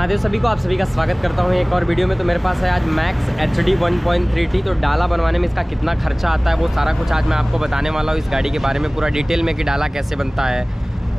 महादेव सभी को, आप सभी का स्वागत करता हूँ एक और वीडियो में। तो मेरे पास है आज max H D one point three T तो डाला बनवाने में इसका कितना खर्चा आता है, वो सारा कुछ आज मैं आपको बताने वाला हूँ इस गाड़ी के बारे में, पूरा डिटेल में कि डाला कैसे बनता है।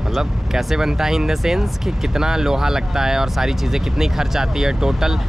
मतलब कैसे बनता है इन द सेंस कि कितना लोहा लगता है और सारी चीज़ें, कितनी खर्च आती है टोटल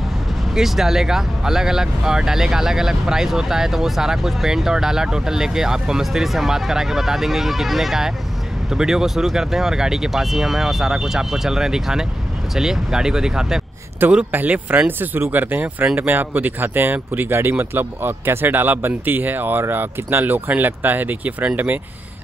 इस डाले का अलग अलग डाले का अलग अलग प्राइस होता है तो वो सारा कुछ पेंट और डाला टोटल लेके आपको मिस्त्री से हम बात करा के बता देंगे कि कितने का है। तो वीडियो को शुरू करते हैं और गाड़ी के पास ही हम हैं और सारा कुछ आपको चल रहे हैं दिखाने। तो चलिए, गाड़ी को दिखाते हैं। तो गुरु, पहले फ्रंट से शुरू करते हैं। फ्रंट में आपको दिखाते हैं पूरी गाड़ी मतलब कैसे डाला बनती है और कितना लोखंड लगता है, देखिए, फ्रंट में।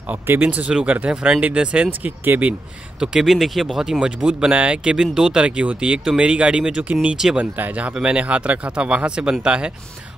और केबिन से शुरू करते हैं। फ्रंट इन द सेंस कि केबिन। तो केबिन देखिए, बहुत ही मज़बूत बनाया है। केबिन दो तरह की होती है। एक तो मेरी गाड़ी में जो कि नीचे बनता है, जहाँ पे मैंने हाथ रखा था, वहाँ से बनता है।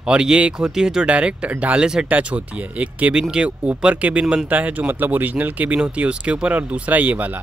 और ये एक होती है जो डायरेक्ट ढाले से टच होती है। एक केबिन के ऊपर केबिन बनता है, जो मतलब ओरिजिनल केबिन होती है उसके ऊपर, और दूसरा ये वाला।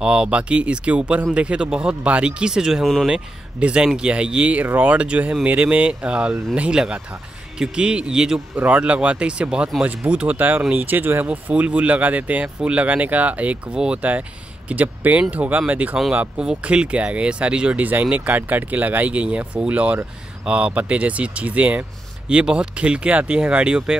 और बाकी इसके ऊपर हम देखें तो बहुत बारीकी से जो है उन्होंने डिज़ाइन किया है। ये रॉड जो है मेरे में नहीं लगा था, क्योंकि ये जो रॉड लगवाते हैं, इससे बहुत मज़बूत होता है और नीचे जो है वो फूल वूल लगा देते हैं। फूल लगाने का एक वो होता है कि जब पेंट होगा, मैं दिखाऊँगा आपको, वो खिल के आएगा। ये सारी जो डिज़ाइनें काट काट के लगाई गई हैं, फूल और पत्ते जैसी चीज़ें हैं। ये बहुत खिल के आती हैं गाड़ियों पे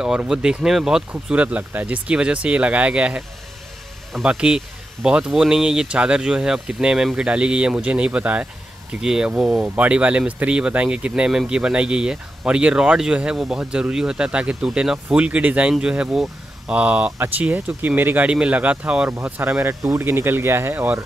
और वो देखने में बहुत खूबसूरत लगता है जिसकी वजह से ये लगाया गया है। बाकी बहुत वो नहीं है ये चादर जो है अब कितने एम की डाली गई है मुझे नहीं पता है क्योंकि वो बॉडी वाले मिस्त्री ही बताएँगे कितने एम की बनाई गई है। और ये रॉड जो है वो बहुत ज़रूरी होता है ताकि टूटे ना। फूल की डिज़ाइन जो है वो आ, अच्छी है क्योंकि मेरी गाड़ी में लगा था और बहुत सारा मेरा टूट के निकल गया है। और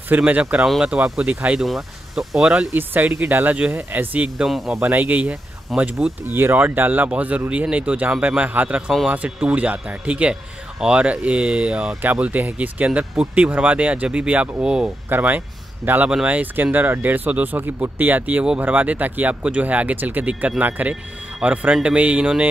फिर मैं जब कराऊँगा तो आपको दिखाई दूँगा। तो ओवरऑल इस साइड की डाला जो है, ऐसी एकदम बनाई गई है। मज़बूत ये रॉड डालना बहुत ज़रूरी है, नहीं तो जहाँ पे मैं हाथ रखा हूँ, वहाँ से टूट जाता है, ठीक है? और ये क्या बोलते हैं कि इसके अंदर पुट्टी भरवा दें जब भी आप वो करवाएँ डाला बनवाएँ इसके अंदर डेढ़ सौ, दो सौ की पुट्टी आती है, वो भरवा दें ताकि आपको जो है आगे चल के दिक्कत ना करे। और फ्रंट में इन्होंने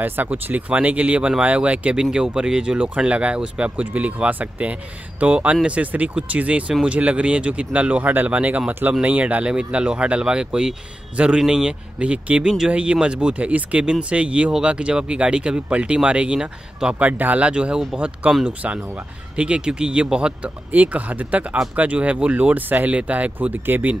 ऐसा कुछ लिखवाने के लिए बनवाया हुआ है। केबिन के ऊपर ये जो लोखंड लगा है, उस पर आप कुछ भी लिखवा सकते हैं। तो अननेसेसरी कुछ चीज़ें इसमें मुझे लग रही हैं जो कि इतना लोहा डलवाने का मतलब नहीं है डाले में। इतना लोहा डलवा के कोई ज़रूरी नहीं है। देखिए, केबिन जो है ये मज़बूत है। इस केबिन से ये होगा कि जब आपकी गाड़ी कभी पलटी मारेगी ना तो आपका ढाला जो है वो बहुत कम नुकसान होगा। ठीक है, क्योंकि ये बहुत एक हद तक आपका जो है वो लोड सह लेता है खुद केबिन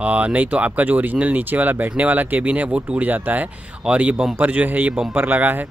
नहीं तो आपका जो ओरिजिनल नीचे वाला बैठने वाला केबिन है, वो टूट जाता है और ये बम्पर जो है, ये बम्पर लगा है।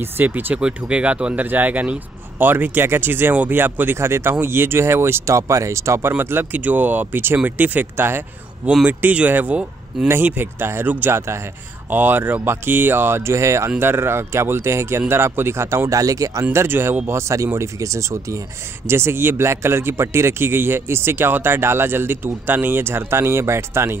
इससे पीछे कोई ठुकेगा तो अंदर जाएगा नहीं। और भी क्या क्या चीज़ें हैं, वो भी आपको दिखा देता हूँ। ये जो है वो स्टॉपर है। स्टॉपर मतलब कि जो पीछे मिट्टी फेंकता है, वो मिट्टी जो है वो नहीं फेंकता है, रुक जाता है। और बाकी जो है अंदर क्या बोलते हैं कि अंदर आपको दिखाता हूँ, डाले के अंदर जो है वो बहुत सारी मॉडिफिकेशंस होती हैं। जैसे कि ये ब्लैक कलर की पट्टी रखी गई है, इससे क्या होता है, डाला जल्दी टूटता नहीं है, झरता नहीं है, बैठता नहीं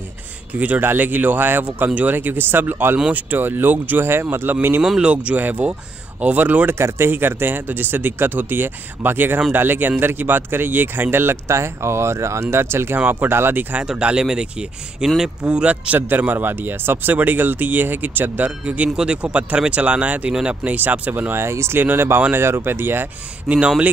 है। क्योंकि जो डाले की लोहा है वो कमज़ोर है, क्योंकि सब ऑलमोस्ट लोग जो है मतलब मिनिमम लोग जो है वो ओवरलोड करते ही करते हैं तो जिससे दिक्कत होती है। बाकी अगर हम डाले के अंदर की बात करें, ये एक हैंडल लगता है और अंदर चल के हम आपको डाला दिखाएँ तो डाले में देखिए, इन्होंने पूरा चद्दर मरवा दिया है। सबसे बड़ी गलती ये है कि चद्दर, क्योंकि इनको देखो पत्थर में चलाना है तो इन्होंने अपने हिसाब से बनवाया है। इसलिए इन्होंने बावन हज़ार रुपये दिया है। नॉर्मली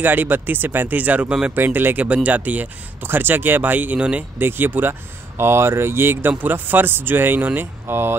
गाड़ी बत्तीस से पैंतीस हज़ार रुपये में पेंट लेके बन जाती है। तो खर्चा क्या है भाई? इन्होंने देखिए पूरा और ये एकदम पूरा फ़र्श जो है इन्होंने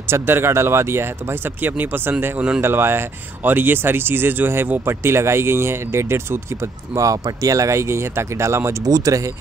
चद्दर का डलवा दिया है। तो भाई सबकी अपनी पसंद है, उन्होंने डलवाया है। और ये सारी चीज़ें जो है, वो पट्टी लगाई गई हैं, डेढ़ डेढ़ सूत की पट्टियाँ लगाई गई हैं, ताकि डाला मज़बूत रहे।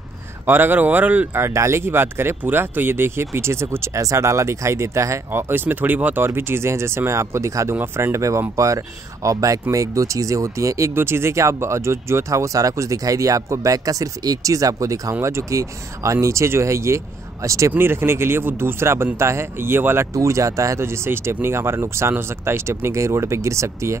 और अगर ओवरऑल डाले की बात करें पूरा तो ये देखिए, पीछे से कुछ ऐसा डाला दिखाई देता है। और इसमें थोड़ी बहुत और भी चीज़ें हैं, जैसे मैं आपको दिखा दूँगा, फ्रंट में बम्पर और बैक में एक दो चीज़ें होती हैं। एक दो चीज़ें क्या आप जो जो था वो सारा कुछ दिखाई दिया आपको। बैक का सिर्फ़ एक चीज़ आपको दिखाऊँगा, जो कि नीचे जो है ये स्टेपनी रखने के लिए वो दूसरा बनता है, ये वाला टूट जाता है तो जिससे स्टेपनी का हमारा नुकसान हो सकता है, स्टेपनी कहीं रोड पे गिर सकती है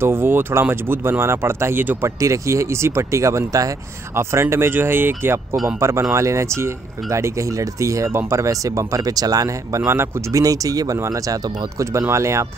तो वो थोड़ा मज़बूत बनवाना पड़ता है, ये जो पट्टी रखी है, इसी पट्टी का बनता है। और फ्रंट में जो है ये कि आपको बम्पर बनवा लेना चाहिए, गाड़ी कहीं लड़ती है, बम्पर वैसे बम्पर पर चलान है, बनवाना कुछ भी नहीं चाहिए, बनवाना चाहे तो बहुत कुछ बनवा लें आप।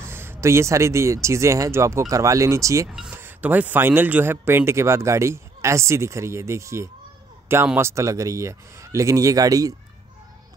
तो ये सारी चीज़ें हैं जो आपको करवा लेनी चाहिए। तो भाई फाइनल जो है पेंट के बाद गाड़ी ऐसी दिख रही है, देखिए, क्या मस्त लग रही है। लेकिन ये गाड़ी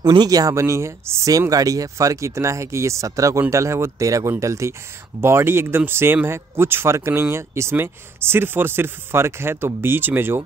उन्हीं के यहाँ बनी है। सेम गाड़ी है। फ़र्क इतना है कि ये सत्रह कुंटल है, वो तेरह कुंटल थी। बॉडी एकदम सेम है, कुछ फ़र्क नहीं है। इसमें सिर्फ़ और सिर्फ़ फ़र्क है तो बीच में जो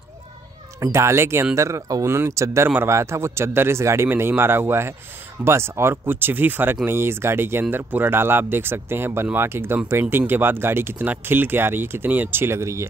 डाले के अंदर उन्होंने चद्दर मरवाया था, वो चद्दर इस गाड़ी में नहीं मारा हुआ है। बस, और कुछ भी फ़र्क नहीं है इस गाड़ी के अंदर, पूरा डाला आप देख सकते हैं, बनवा के एकदम पेंटिंग के बाद गाड़ी कितना खिल के आ रही है, कितनी अच्छी लग रही है।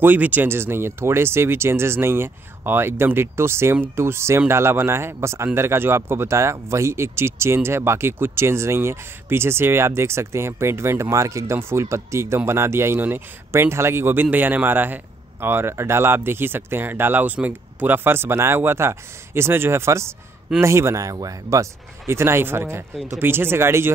कोई भी चेंजेस नहीं है, थोड़े से भी चेंजेस नहीं है, और एकदम डिट्टो सेम टू सेम डाला बना है। बस अंदर का जो आपको बताया, वही एक चीज़ चेंज है, बाकी कुछ चेंज नहीं है। पीछे से आप देख सकते हैं पेंट वेंट मार्क एकदम फूल पत्ती एकदम बना दिया इन्होंने। पेंट हालाँकि गोविंद भैया ने मारा है और डाला आप देख ही सकते हैं। डाला उसमें पूरा फ़र्श बनाया हुआ था। इसमें जो है फ़र्श नहीं बनाया हुआ है। बस इतना ही तो फ़र्क है। तो, तो पीछे से गाड़ी जो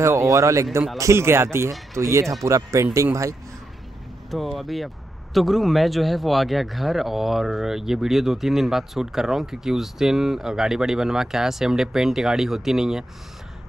है ओवरऑल एकदम खिल के आती है। तो ये था पूरा पेंटिंग भाई। तो अभी अब तो गुरु मैं जो है वो आ गया घर और ये वीडियो दो तीन दिन बाद शूट कर रहा हूँ क्योंकि उस दिन गाड़ी बड़ी बनवा के आया। सेम डे पेंट गाड़ी होती नहीं है।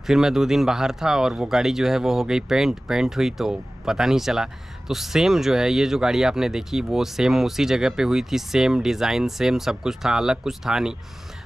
फिर मैं दो दिन बाहर था और वो गाड़ी जो है वो हो गई पेंट पेंट हुई तो पता नहीं चला। तो सेम जो है, ये जो गाड़ी आपने देखी, वो सेम उसी जगह पे हुई थी सेम डिज़ाइन सेम सब कुछ था, अलग कुछ था नहीं।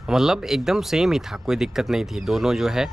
मतलब एकदम सेम ही था, कोई दिक्कत नहीं थी। दोनों जो है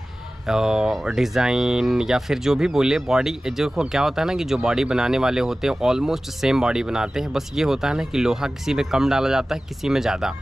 डिज़ाइन या फिर जो भी बोले बॉडी देखो क्या होता है ना कि जो बॉडी बनाने वाले होते हैं ऑलमोस्ट सेम बॉडी बनाते हैं। बस ये होता है ना कि लोहा किसी में कम डाला जाता है, किसी में ज़्यादा।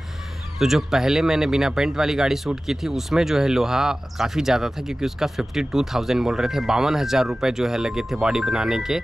तो जो पहले मैंने बिना पेंट वाली गाड़ी शूट की थी, उसमें जो है लोहा काफ़ी ज़्यादा था, क्योंकि उसका फिफ्टी टू थाउज़ेंड बोल रहे थे, बावन हज़ार रुपये जो है लगे थे बॉडी बनाने के,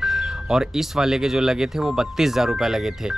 और इस वाले के जो लगे थे वो बत्तीस हज़ार रुपये लगे थे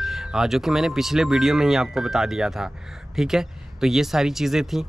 जो कि मैंने पिछले वीडियो में ही आपको बता दिया था, ठीक है? तो ये सारी चीज़ें थी।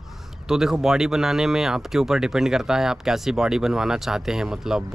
तो देखो बॉडी बनाने में आपके ऊपर डिपेंड करता है, आप कैसी बॉडी बनवाना चाहते हैं मतलब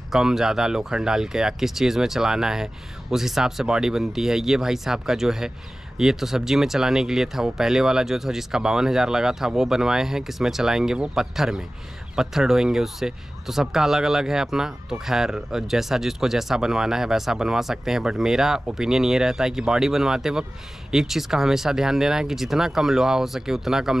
कम ज़्यादा लोखंड डाल के या किस चीज़ में चलाना है, उस हिसाब से बॉडी बनती है। ये भाई साहब का जो है, ये तो सब्ज़ी में चलाने के लिए था, वो पहले वाला जो था, जिसका बावन हज़ार लगा था, वो बनवाए हैं। किसमें चलाएँगे वो? पत्थर में। पत्थर ढोएँगे उससे। तो सबका अलग अलग है अपना। तो खैर, जैसा जिसको जैसा बनवाना है, वैसा बनवा सकते हैं। बट मेरा ओपिनियन ये रहता है कि बॉडी बनवाते वक्त एक चीज़ का हमेशा ध्यान देना है कि जितना कम लोहा हो सके, उतना कम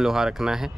लोहा रखना है।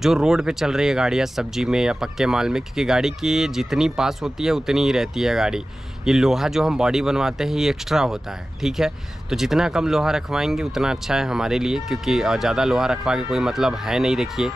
जो रोड पे चल रही है गाड़ियाँ सब्ज़ी में या पक्के माल में, क्योंकि गाड़ी की जितनी पास होती है, उतनी ही रहती है गाड़ी। ये लोहा जो हम बॉडी बनवाते हैं, ये एक्स्ट्रा होता है, ठीक है? तो जितना कम लोहा रखवाएँगे, उतना अच्छा है हमारे लिए, क्योंकि ज़्यादा लोहा रखवा के कोई मतलब है नहीं, देखिए,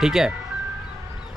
ठीक है?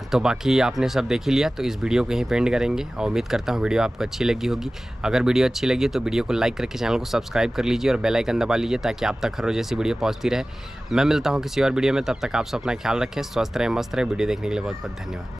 तो बाकी आपने सब देख ही लिया तो इस वीडियो को यहीं पेंड करेंगे और उम्मीद करता हूँ वीडियो आपको अच्छी लगी होगी। अगर वीडियो अच्छी लगी तो वीडियो को लाइक करके चैनल को सब्सक्राइब कर लीजिए और बेल आइकन दबा लीजिए ताकि आप तक हर रोज ऐसी वीडियो पहुँचती रहे। मैं मिलता हूँ किसी और वीडियो में, तब तक आप सब अपना ख्याल रखें, स्वस्थ रहें, मस्त रहें। वीडियो देखने के लिए बहुत बहुत धन्यवाद।